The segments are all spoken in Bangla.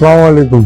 আসসালামু আলাইকুম।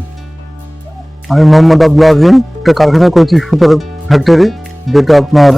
আমি মোহাম্মদ আব্দুল আজিম, একটা কারখানা করছি সুতার ফ্যাক্টরি যেটা আপনার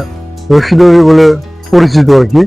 রশিদরি বলে পরিচিত আর কি।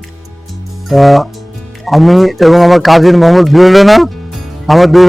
আমি এবং আমার কাজের মোহাম্মদ জুয়েলেনা আমার দুই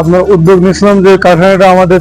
আপনার উদ্যোগ নিয়েছিলাম যে কারখানাটা আমাদের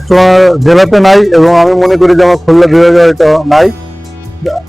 জেলাতে নাই এবং আমি মনে করি যে আমার খুলনা বিভাগে এটা নাই।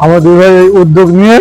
আমার দুই ভাই এই উদ্যোগ নিয়ে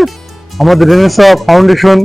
আমাদের রেনেসা ফাউন্ডেশন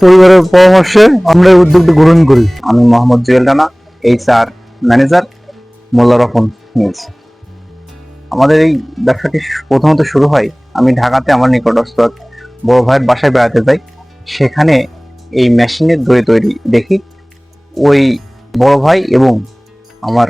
পরিবারের পরামর্শে আমরা এই উদ্যোগটা গ্রহণ করি। আমি মোহাম্মদ জুয়েল রানা এইচআর ম্যানেজার মোল্লা রফন মিলস আমাদের এই ব্যবসাটি প্রথমত শুরু হয়, আমি ঢাকাতে আমার নিকটস্থ বড় ভাইয়ের বাসায় বেড়াতে যাই। সেখানে এই মেশিনের দড়ি তৈরি দেখি। ওই বড় ভাই এবং আমার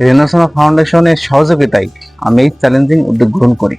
রেনেসানা ফাউন্ডেশনের সহযোগিতায় আমি এই চ্যালেঞ্জিং উদ্যোগ গ্রহণ করি।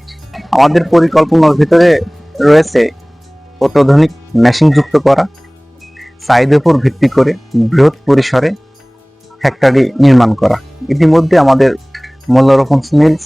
আমাদের পরিকল্পনার ভিতরে রয়েছে অত্যাধুনিক মেশিন যুক্ত করা, চাহিদার উপর ভিত্তি করে বৃহৎ পরিসরে ফ্যাক্টরি নির্মাণ করা। ইতিমধ্যে আমাদের মোল্লারকম মিলস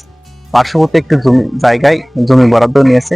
পার্শ্ববর্তী একটি জমি জায়গায় জমি বরাদ্দ নিয়েছে।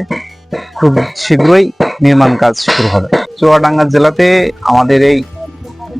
খুব শীঘ্রই নির্মাণ কাজ শুরু হবে। চুয়াডাঙ্গা জেলাতে আমাদের এই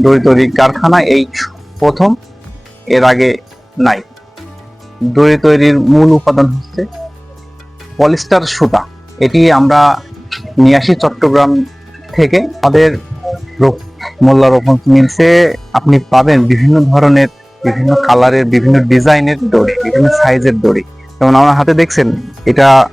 দড়ি তৈরি কারখানা এই প্রথম, এর আগে নাই। দড়ি তৈরির মূল উপাদান হচ্ছে পলিস্টার সুতা। এটি আমরা নিয়ে আসি চট্টগ্রাম থেকে। আমাদের রো- মোল্লা রোপণ মিলসে আপনি পাবেন বিভিন্ন ধরনের, বিভিন্ন কালারের, বিভিন্ন ডিজাইনের দড়ি, বিভিন্ন সাইজের দড়ি। যেমন আমার হাতে দেখছেন, এটা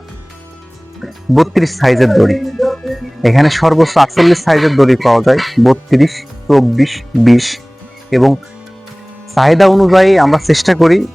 বত্রিশ সাইজের দড়ি। এখানে সর্বোচ্চ আটচল্লিশ সাইজের দড়ি পাওয়া যায়, বত্রিশ, চব্বিশ, বিশ। এবং চাহিদা অনুযায়ী আমরা চেষ্টা করি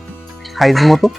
সাইজ মতো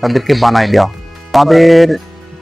তাদেরকে বানাই দেওয়া। আমাদের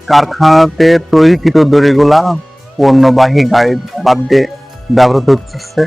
কারখানাতে তৈরিকৃত দড়িগুলা পণ্যবাহী গাড়ি বাদ দিয়ে ব্যবহৃত হচ্ছে।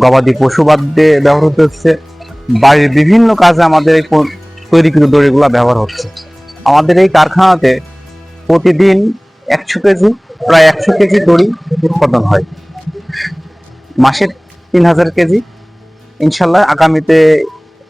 গবাদি পশু বাদ দিয়ে ব্যবহৃত হচ্ছে। বাড়ির বিভিন্ন কাজে আমাদের এই তৈরিকৃত দড়িগুলো ব্যবহার হচ্ছে। আমাদের এই কারখানাতে প্রতিদিন একশো কেজি, প্রায় একশো কেজি দড়ি উৎপাদন হয়। মাসে তিন হাজার কেজি। ইনশাল্লাহ আগামীতে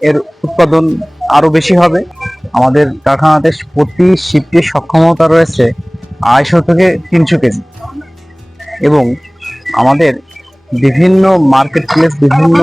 এর উৎপাদন আরও বেশি হবে। আমাদের কারখানাতে প্রতি শিফটের সক্ষমতা রয়েছে আড়াইশো থেকে তিনশো কেজি। এবং আমাদের বিভিন্ন মার্কেট প্লেস বিভিন্ন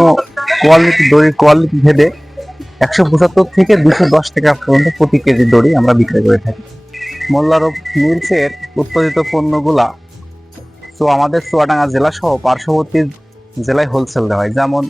কোয়ালিটি দড়ির কোয়ালিটি ভেদে একশো পঁচাত্তর থেকে দুশো দশ টাকা পর্যন্ত প্রতি কেজি দড়ি আমরা বিক্রি করে থাকি। মোল্লারব মিলসের উৎপাদিত পণ্যগুলা তো আমাদের চুয়াডাঙ্গা জেলা সহ পার্শ্ববর্তী জেলায় হোলসেল দেওয়া হয়। যেমন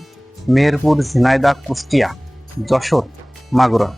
মেহেরপুর ঝিনাইদা কুষ্টিয়া, যশোর, মাগুরা।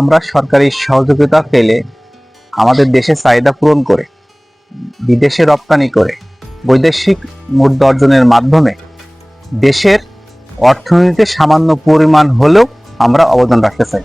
আমরা সরকারি সহযোগিতা পেলে আমাদের দেশে চাহিদা পূরণ করে, বিদেশে রপ্তানি করে বৈদেশিক মুদ্রা অর্জনের মাধ্যমে দেশের অর্থনীতিতে সামান্য পরিমাণ হলেও আমরা অবদান রাখতে চাই।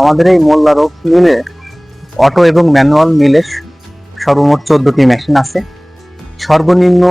আমাদের এই মোল্লা রোগ মিলে, অটো এবং ম্যানুয়াল মিলে সর্বমোট চোদ্দটি মেশিন আছে। সর্বনিম্ন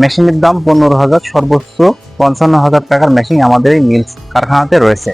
মেশিনের দাম পনেরো হাজার, সর্বোচ্চ পঞ্চান্ন হাজার টাকার মেশিন আমাদের এই মিল কারখানাতে রয়েছে।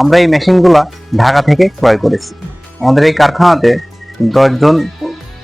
আমরা এই মেশিনগুলা ঢাকা থেকে ক্রয় করেছি। আমাদের এই কারখানাতে দশজন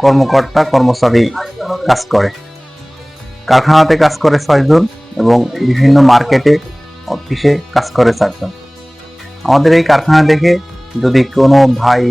কর্মকর্তা, কর্মচারী কাজ করে। কারখানাতে কাজ করে ছয়জন এবং বিভিন্ন মার্কেটে, অফিসে কাজ করে চারজন। আমাদের এই কারখানা দেখে যদি কোনো ভাই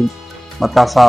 বা চাষা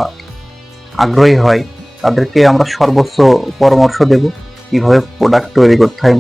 আগ্রহী হয়, তাদেরকে আমরা সর্বোচ্চ পরামর্শ দেব কীভাবে প্রোডাক্ট তৈরি করতে হয়,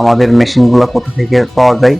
আমাদের মেশিনগুলো কোথা থেকে পাওয়া যায়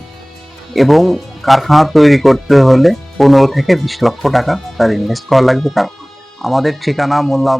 এবং কারখানা তৈরি করতে হলে পনেরো থেকে বিশ লক্ষ টাকা তার ইনভেস্ট করা লাগবে। কারখানা আমাদের ঠিকানা মোল্লা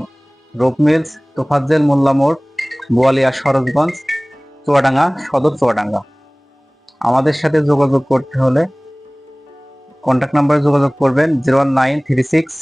রোপ মিলস তোফাজ্জেল মোল্লা মোড়, বোয়ালিয়া সরোজগঞ্জ, চুয়াডাঙ্গা, সদর চুয়াডাঙ্গা। আমাদের সাথে যোগাযোগ করতে হলে কন্ট্যাক্ট নাম্বারে যোগাযোগ করবেন zero one nine three six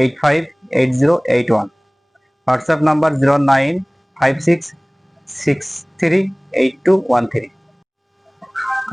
eight five eight zero eight one WhatsApp number zero nine five six six three eight two one three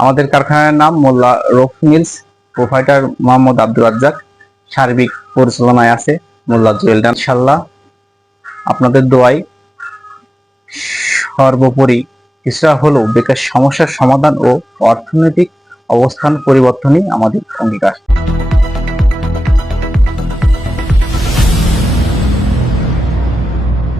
আমাদের কারখানার নাম Molla rope mills, provider Mohammad Abdul Razzak, সার্বিক পরিচালনায় আছে মোল্লা জুয়েল ইনশাল্লাহ আপনাদের দোয়াই সর্বোপরি ইসরা হলো বেকার সমস্যার সমাধান ও অর্থনৈতিক অবস্থান পরিবর্তনই আমাদের অঙ্গীকার।